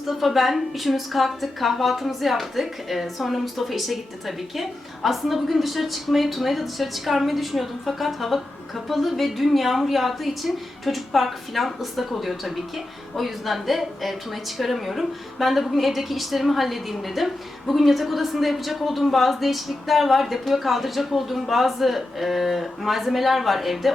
Mustafa, ben üçümüz kalktık, kahvaltımızı yaptık. Ee, sonra Mustafa işe gitti tabii ki. Aslında bugün dışarı çıkmayı, Tuna'yı da dışarı çıkarmayı düşünüyordum. Fakat hava kapalı ve dün yağmur yağdığı için çocuk parkı falan ıslak oluyor tabii ki. O yüzden de e, Tuna'yı çıkaramıyorum. Ben de bugün evdeki işlerimi halledeyim dedim. Bugün yatak odasında yapacak olduğum bazı değişiklikler var. Depoya kaldıracak olduğum bazı e, malzemeler var evde.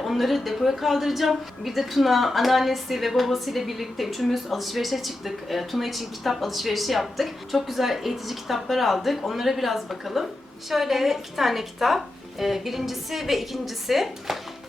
Onları depoya kaldıracağım. Bir de Tuna, anneannesi ve babasıyla birlikte üçümüz alışverişe çıktık. E, Tuna için kitap alışverişi yaptık. Çok güzel eğitici kitaplar aldık. Onlara biraz bakalım. Şöyle iki tane kitap. E, birincisi ve ikincisi.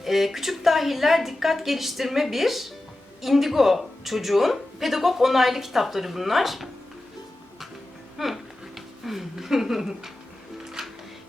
E, Küçük Dahiller Dikkat Geliştirme 1. Indigo çocuğun. Pedagog onaylı kitapları bunlar.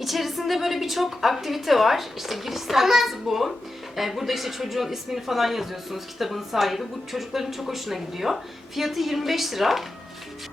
İçerisinde böyle birçok aktivite var. İşte giriş sayfası bu. Ee, burada işte çocuğun ismini falan yazıyorsunuz, kitabın sahibi. Bu çocukların çok hoşuna gidiyor. Fiyatı 25 lira.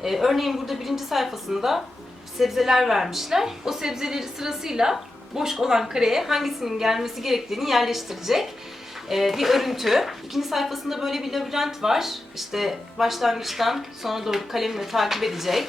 Ee, örneğin burada birinci sayfasında sebzeler vermişler. O sebzeleri sırasıyla boş olan kareye hangisinin gelmesi gerektiğini yerleştirecek. Ee, bir örüntü. İkinci sayfasında böyle bir labirent var. İşte başlangıçtan sona doğru kalemle takip edecek.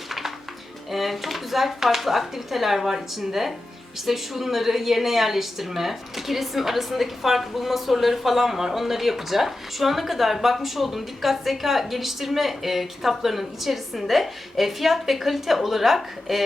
Ee, çok güzel farklı aktiviteler var içinde. İşte şunları yerine yerleştirme, iki resim arasındaki farkı bulma soruları falan var. Onları yapacak. Şu ana kadar bakmış olduğum dikkat zeka geliştirme e, kitaplarının içerisinde e, fiyat ve kalite olarak e,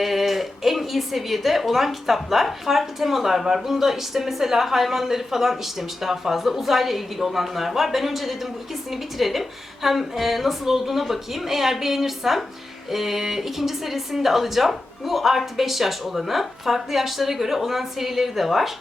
en iyi seviyede olan kitaplar. Farklı temalar var. Bunda işte mesela hayvanları falan işlemiş daha fazla. Uzayla ilgili olanlar var. Ben önce dedim bu ikisini bitirelim. Hem e, nasıl olduğuna bakayım. Eğer beğenirsem ee, ikinci serisini de alacağım. Bu artı 5 yaş olanı. Farklı yaşlara göre olan serileri de var.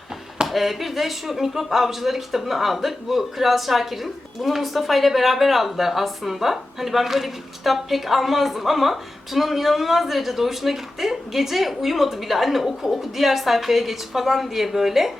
Ee, bir de şu mikrop avcıları kitabını aldık. Bu Kral Şakir'in. Bunu Mustafa ile beraber aldılar aslında. Hani ben böyle bir kitap pek almazdım ama Tuna'nın inanılmaz derecede hoşuna gitti. Gece uyumadı bile. Anne oku oku diğer sayfaya geç falan diye böyle.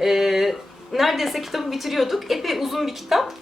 Ee, neredeyse kitabı bitiriyorduk. Epey uzun bir kitap.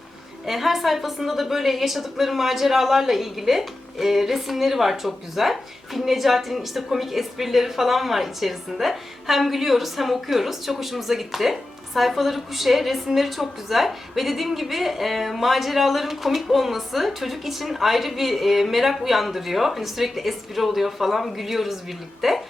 E, Her sayfasında da böyle yaşadıkları maceralarla ilgili e, resimleri var çok güzel. Film Necati'nin işte komik esprileri falan var içerisinde. Hem gülüyoruz hem okuyoruz. Çok hoşumuza gitti. Sayfaları kuşe, resimleri çok güzel ve dediğim gibi e, maceraların komik olması çocuk için ayrı bir e, merak uyandırıyor. Hani sürekli espri oluyor falan, gülüyoruz birlikte.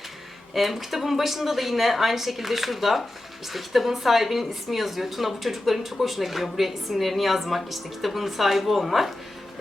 E, bu kitabın başında da yine aynı şekilde şurada işte kitabın sahibinin ismi yazıyor. Tuna bu çocukların çok hoşuna gidiyor buraya isimlerini yazmak, işte kitabın sahibi olmak.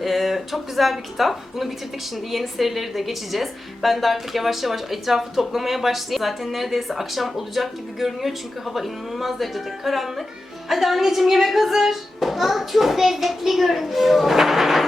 E, çok güzel bir kitap. Bunu bitirdik şimdi. Yeni serileri de geçeceğiz. Ben de artık yavaş yavaş etrafı toplamaya başlayayım. Zaten neredeyse akşam olacak gibi görünüyor çünkü hava inanılmaz derecede karanlık. Hadi anneciğim yemek hazır. Aa, çok lezzetli görünüyor.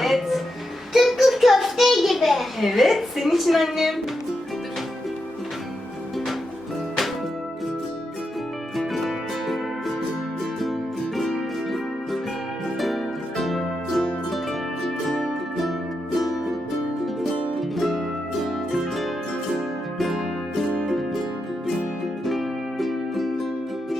Evet. Tıpkı köfte gibi. Evet, senin için annem.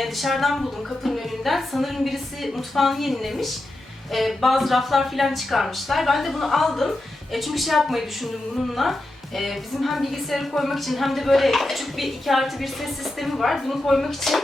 E, dışarıdan buldum kapının önünden. Sanırım birisi mutfağını yenilemiş. E, bazı raflar falan çıkarmışlar. Ben de bunu aldım. E, çünkü şey yapmayı düşündüm bununla. E, bizim hem bilgisayarı koymak için hem de böyle küçük bir 2 artı bir ses sistemi var. Bunu koymak için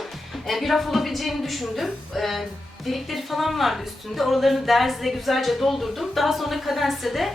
e, bir raf olabileceğini düşündüm. E, delikleri falan vardı üstünde. Oralarını derzle güzelce doldurdum. Daha sonra kadensle de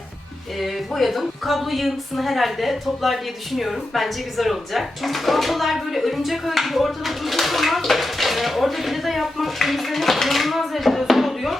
e, boyadım. Kablo yığıntısını herhalde toplar diye düşünüyorum. Bence güzel olacak. Çünkü kablolar böyle örümcek ağı gibi ortada durduğu zaman e, orada vida yapmak, temizlemek inanılmaz derecede zor oluyor.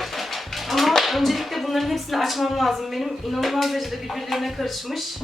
Ama öncelikle bunların hepsini açmam lazım. Benim inanılmaz derecede birbirlerine karışmış.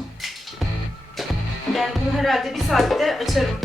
Yani bunu herhalde bir saatte açarım.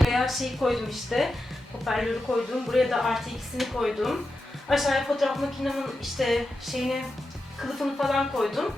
Buraya şey koydum işte. Hoparlörü koydum. Buraya da artı ikisini koydum. Aşağıya fotoğraf makinemin işte şeyini, kılıfını falan koydum.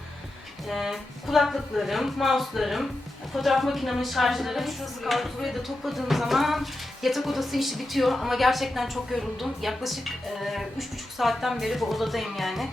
Ee, kulaklıklarım, mouse'larım, fotoğraf makinemin şarjları kaldı. Burayı da topladığım zaman yatak odası işi bitiyor ama gerçekten çok yoruldum. Yaklaşık e, üç buçuk saatten beri bu odadayım yani.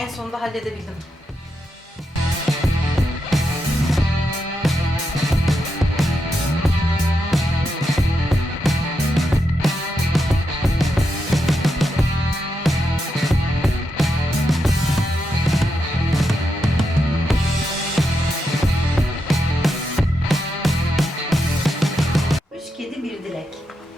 En sonunda halledebildim.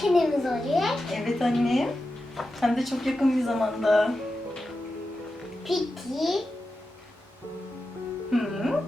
Kedimiz oluyor. Evet anne. Hem de çok yakın bir zamanda. Piki, Hı.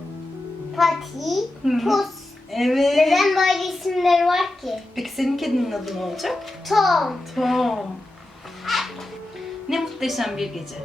Pati, Hı. Pus. Evet. Neden böyle isimleri var ki? Peki senin kedinin adı ne olacak? Tom. Tom. Ne muhteşem bir gece.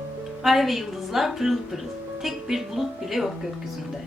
Ay ve yıldızlar pırıl pırıl. Tek bir bulut bile yok gökyüzünde.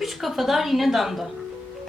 Üç kafadar yine damda.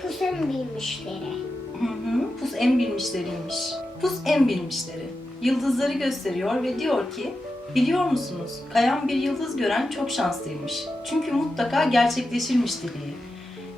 Pus en bilmişleri. Hı hı. Pus en bilmişleriymiş. Pus en bilmişleri. Yıldızları gösteriyor ve diyor ki Biliyor musunuz? Kayan bir yıldız gören çok şanslıymış. Çünkü mutlaka gerçekleşirmiş dileği.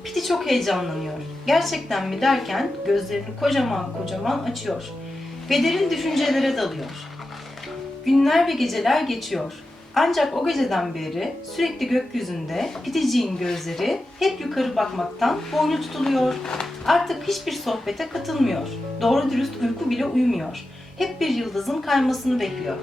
Piti çok heyecanlanıyor. Gerçekten mi derken gözlerini kocaman kocaman açıyor. Ve derin düşüncelere dalıyor. Günler ve geceler geçiyor. Ancak o geceden beri sürekli gökyüzünde Piticiğin gözleri hep yukarı bakmaktan boynu tutuluyor. Artık hiçbir sohbete katılmıyor. Doğru dürüst uyku bile uyumuyor. Hep bir yıldızın kaymasını bekliyor.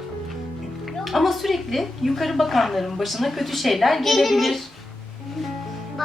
Ama sürekli yukarı bakanların başına kötü şeyler gelebilir.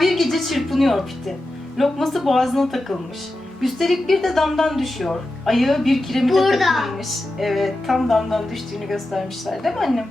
Bir gece çırpınıyor Piti. Lokması boğazına takılmış. Üstelik bir de damdan düşüyor. Ayağı bir kiremite Burada. takılmış. Evet, tam damdan düştüğünü göstermişler değil mi annem?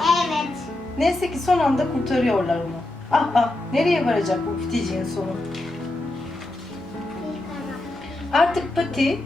Evet. Neyse ki son anda kurtarıyorlar onu. Ah ah, nereye varacak bu Piticiğin sonu? Artık Pati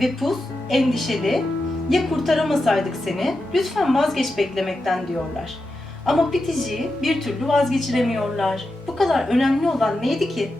ve Pus endişeli. Ya kurtaramasaydık seni, lütfen vazgeç beklemekten diyorlar. Ama Pitici'yi bir türlü vazgeçiremiyorlar. Bu kadar önemli olan neydi ki?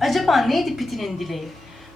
Acaba neydi Peti'nin dileği?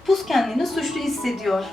Pus kendini suçlu hissediyor.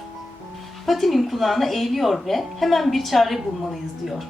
Pati'nin kulağına eğiliyor ve hemen bir çare bulmalıyız diyor.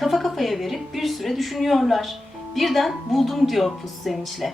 Kafa kafaya verip bir süre düşünüyorlar. Birden buldum diyor Pus sevinçle.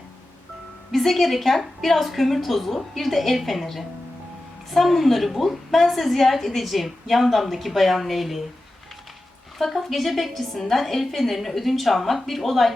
Bize gereken biraz kömür tozu, bir de el feneri. Sen bunları bul, ben size ziyaret edeceğim yan damdaki bayan Leyle'yi. Fakat gece bekçisinden el fenerini ödünç almak bir olay.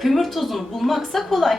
Kömür tozunu bulmaksa kolay.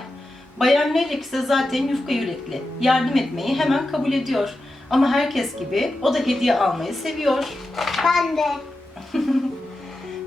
Bayan Leylek ise zaten yufka yürekli. Yardım etmeyi hemen kabul ediyor. Ama herkes gibi o da hediye almayı seviyor. Ben de.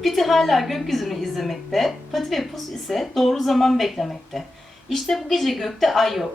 Piti hala gökyüzünü izlemekte, Pati ve Pus ise doğru zaman beklemekte. İşte bu gece gökte ay yok.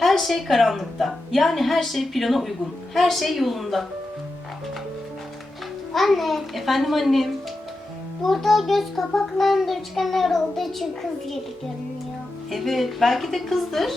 Her şey karanlıkta. Yani her şey plana uygun. Her şey yolunda. Anne, Efendim annem. burada göz kapaklarında üçgenler olduğu için kız gibi görünüyor. Evet, belki de kızdır.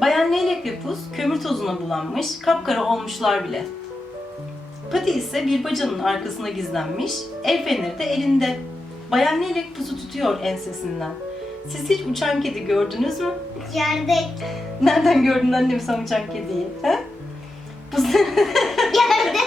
Bayan Leylek ve Pus kömür tozuna bulanmış, kapkara olmuşlar bile. Pati ise bir bacanın arkasına gizlenmiş, el feneri de elinde. Bayan Leylek Pus'u tutuyor ensesinden. Siz hiç uçan kedi gördünüz mü? Yerde. Nereden gördün annem sen uçan kediyi? He? Pus, Yerde.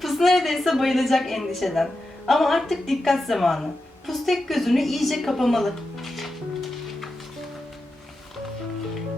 Pus neredeyse bayılacak endişeden. Ama artık dikkat zamanı. Pus tek gözünü iyice kapamalı.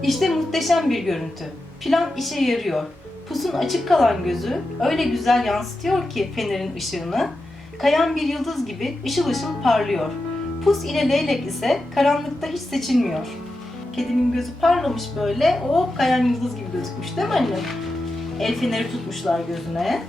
İşte muhteşem bir görüntü. Plan işe yarıyor. Pus'un açık kalan gözü öyle güzel yansıtıyor ki fenerin ışığını. kayan bir yıldız gibi ışıl ışıl parlıyor. Pus ile leylek ise karanlıkta hiç seçilmiyor. Kedimin gözü parlamış böyle, o kayan yıldız gibi gözükmüş değil mi annem? El feneri tutmuşlar gözüne.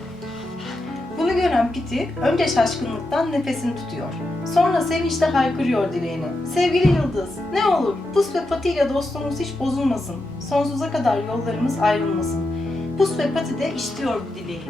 Bunu gören Piti önce şaşkınlıktan nefesini tutuyor. Sonra sevinçle haykırıyor dileğini. Sevgili Yıldız, ne olur Pus ve Pati ile dostluğumuz hiç bozulmasın. Sonsuza kadar yollarımız ayrılmasın. Pus ve Pati de istiyor bu dileği.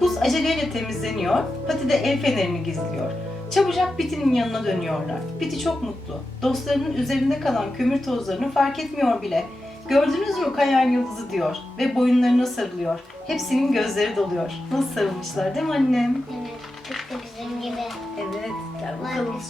Pus aceleyle temizleniyor, Pati de el fenerini gizliyor. Çabucak Piti'nin yanına dönüyorlar. Piti çok mutlu. Dostlarının üzerinde kalan kömür tozlarını fark etmiyor bile. Gördünüz mü kayan yıldızı diyor ve boyunlarına sarılıyor. Hepsinin gözleri doluyor. Nasıl sarılmışlar değil mi annem? Evet. Tıpkı bizim gibi. Evet, gel bakalım.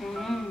Hmm.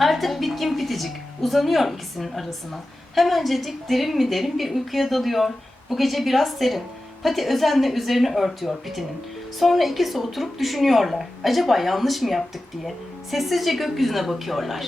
Artık bitkin piticik. Uzanıyor ikisinin arasına. Hemencecik derin mi derin bir uykuya dalıyor. Bu gece biraz serin. Pati özenle üzerini örtüyor pitinin. Sonra ikisi oturup düşünüyorlar. Acaba yanlış mı yaptık diye. Sessizce gökyüzüne bakıyorlar.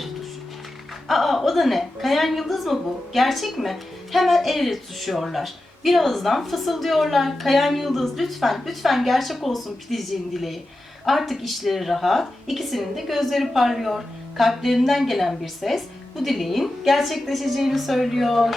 Aa o da ne? Kayan yıldız mı bu? Gerçek mi? Hemen el ele tutuşuyorlar. Bir ağızdan fısıldıyorlar. Kayan yıldız lütfen, lütfen gerçek olsun Piticiğin dileği. Artık işleri rahat, ikisinin de gözleri parlıyor. Kalplerinden gelen bir ses bu dileğin gerçekleşeceğini söylüyor.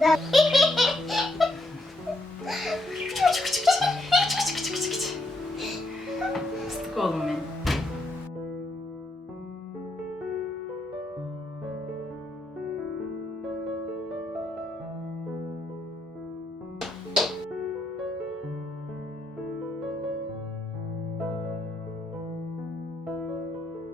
Ben-